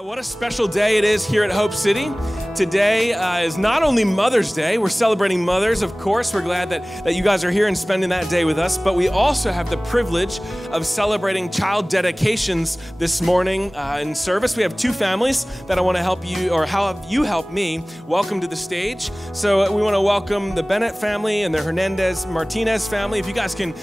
Uh, what a special day it is here at Hope City. Today uh, is not only Mother's Day, we're celebrating mothers, of course. We're glad that, that you guys are here and spending that day with us, but we also have the privilege of celebrating child dedications this morning uh, in service. We have two families that I want to help you, or how have you help me, welcome to the stage. So uh, we want to welcome the Bennett family and the Hernandez Martinez family. If you guys can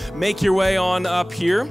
make your way on up here.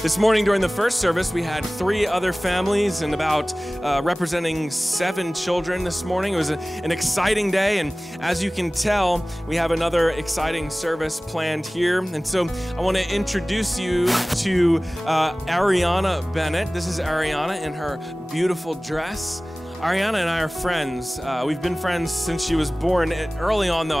This morning during the first service, we had three other families and about uh, representing seven children this morning. It was a, an exciting day, and as you can tell, we have another exciting service planned here. And so I want to introduce you to uh, Ariana Bennett. This is Ariana in her beautiful dress. Ariana and I are friends. Uh, we've been friends since she was born. Early on, though,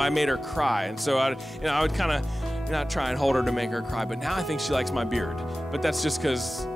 I made her cry, and so I, you know, I would kind of not try and hold her to make her cry, but now I think she likes my beard. But that's just because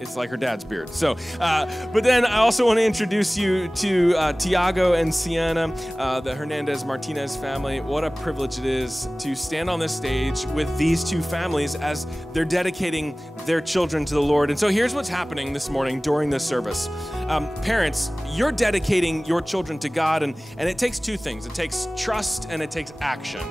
it's like her dad's beard. So, uh, but then I also want to introduce you to uh, Tiago and Sienna, uh, the Hernandez Martinez family. What a privilege it is to stand on this stage with these two families as they're dedicating their children to the Lord. And so here's what's happening this morning during this service. Um, parents, you're dedicating your children to God, and, and it takes two things it takes trust and it takes action.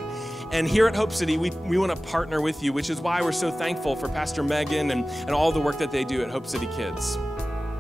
And here at Hope City, we, we want to partner with you, which is why we're so thankful for Pastor Megan and, and all the work that they do at Hope City Kids.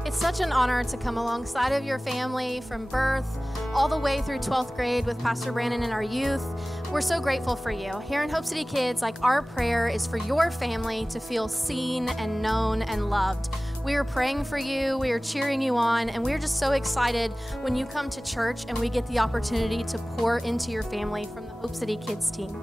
It's such an honor to come alongside of your family from birth all the way through 12th grade with Pastor Brandon and our youth. We're so grateful for you. Here in Hope City Kids, like our prayer is for your family to feel seen and known and loved. We are praying for you, we are cheering you on, and we're just so excited when you come to church and we get the opportunity to pour into your family from the Hope City Kids team.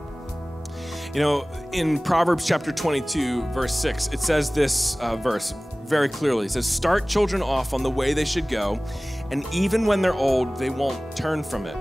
You know, in Proverbs chapter 22, verse 6, it says this uh, verse very clearly. It says, Start children off on the way they should go, and even when they're old, they won't turn from it.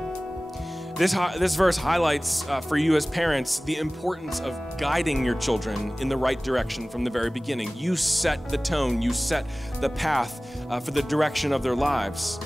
This, this verse highlights uh, for you as parents the importance of guiding your children in the right direction from the very beginning. You set the tone, you set the path uh, for the direction of their lives.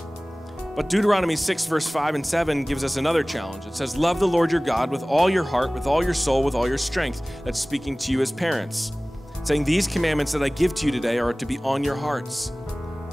But Deuteronomy 6, verse 5 and 7 gives us another challenge. It says, Love the Lord your God with all your heart, with all your soul, with all your strength. That's speaking to you as parents. Saying, These commandments that I give to you today are to be on your hearts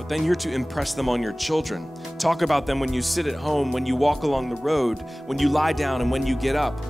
but then you're to impress them on your children. Talk about them when you sit at home, when you walk along the road, when you lie down, and when you get up.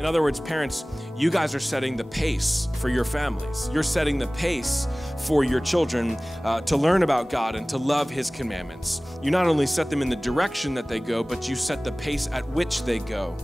In other words, parents, you guys are setting the pace for your families. You're setting the pace for your children uh, to learn about God and to love His commandments. You not only set them in the direction that they go, but you set the pace at which they go.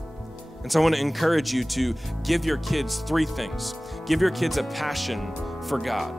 And so I want to encourage you to give your kids three things give your kids a passion for God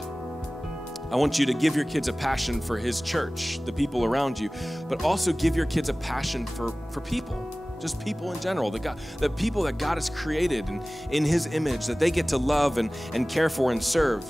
I want you to give your kids a passion for His church, the people around you, but also give your kids a passion for, for people, just people in general, the, God, the people that God has created and in His image that they get to love and, and care for and serve.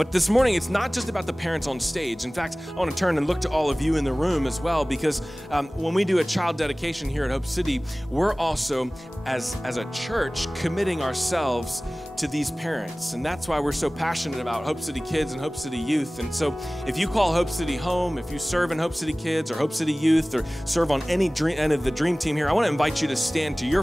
But this morning, it's not just about the parents on stage. In fact, I want to turn and look to all of you in the room as well, because um, when we do a child dedication here at Hope City, we're also, as, as a church, committing ourselves to these parents. And that's why we're so passionate about Hope City Kids and Hope City Youth. And so if you call Hope City home, if you serve in Hope City Kids or Hope City Youth or serve on any dream, end of the dream team here, I want to invite you to stand to your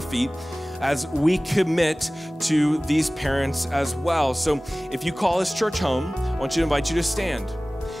feet as we commit to these parents as well. So if you call this church home, I want you to invite you to stand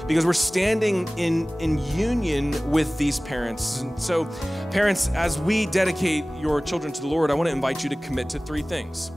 because we're standing in, in union with these parents. And so, parents, as we dedicate your children to the Lord, I want to invite you to commit to three things.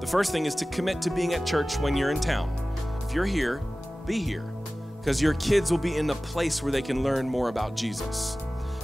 The first thing is to commit to being at church when you're in town. If you're here, be here because your kids will be in the place where they can learn more about Jesus.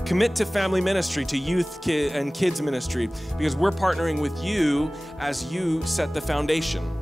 Commit to family ministry, to youth and kids ministry, because we're partnering with you as you set the foundation.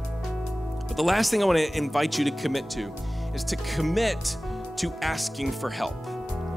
But the last thing I want to invite you to commit to is to commit to asking for help,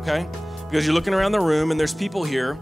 okay? Because you're looking around the room and there's people here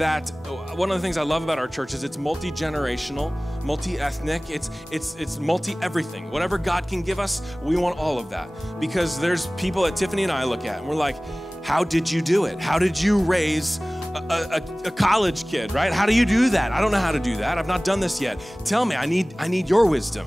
that one of the things I love about our church is it's multi-generational, multi-ethnic, it's it's it's multi-everything. Whatever God can give us, we want all of that. Because there's people that Tiffany and I look at and we're like, how did you do it? How did you raise a, a, a, college kid, right? How do you do that? I don't know how to do that. I've not done this yet. Tell me, I need, I need your wisdom.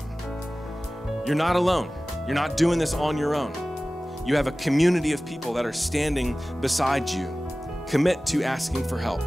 You're not alone. You're not doing this on your own. You have a community of people that are standing beside you. Commit to asking for help.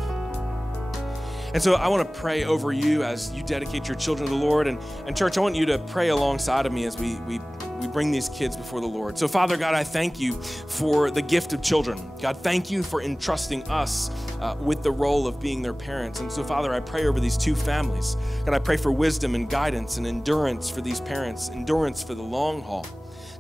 And so I want to pray over you as you dedicate your children to the Lord. And, and church, I want you to pray alongside of me as we, we we bring these kids before the Lord. So, Father God, I thank you for the gift of children. God, thank you for entrusting us uh, with the role of being their parents. And so, Father, I pray over these two families. God, I pray for wisdom and guidance and endurance for these parents, endurance for the long haul.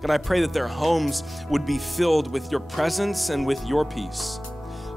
God, I pray that their homes would be filled with your presence and with your peace.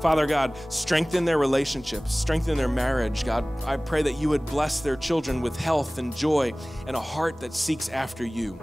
Father God, strengthen their relationships, strengthen their marriage. God, I pray that you would bless their children with health and joy and a heart that seeks after you.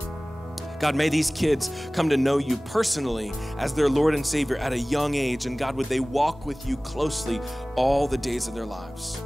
God, may these kids come to know you personally as their Lord and Savior at a young age. And God, would they walk with you closely all the days of their lives?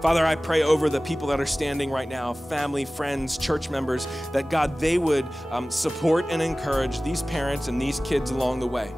Father, I pray over the people that are standing right now family, friends, church members that God, they would um, support and encourage these parents and these kids along the way.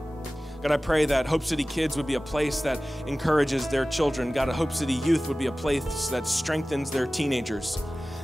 God, I pray that Hope City Kids would be a place that encourages their children. God, Hope City Youth would be a place that strengthens their teenagers.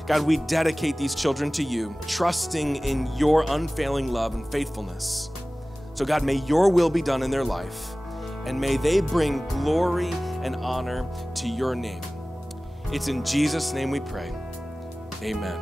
God, we dedicate these children to you, trusting in your unfailing love and faithfulness. So, God, may your will be done in their life, and may they bring glory and honor to your name. It's in Jesus' name we pray. Amen.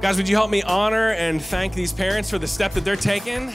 Guys, would you help me honor and thank these parents for the step that they're taking?